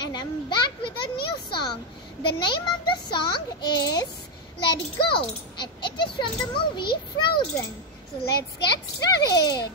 and I'm back with a new song. The name of the song is Let It Go and it is from the movie Frozen. So let's get started.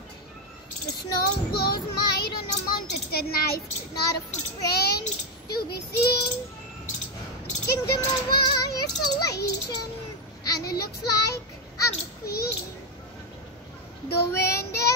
The snow glows might on a mountain tonight, not a footprint to be seen. Kingdom of isolation, and it looks like I'm the queen. The wind is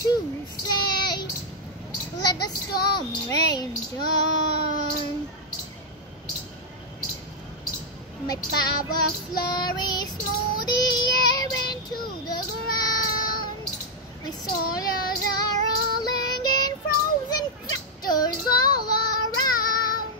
To say. Let the storm rage on. My power flurry smooth the air into the ground. My soldiers are rolling in frozen craters all around.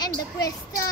And the crystallizes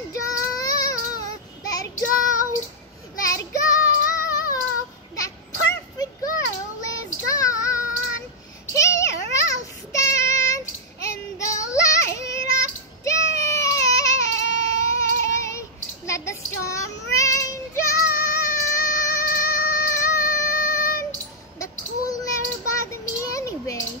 Thank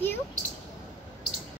you.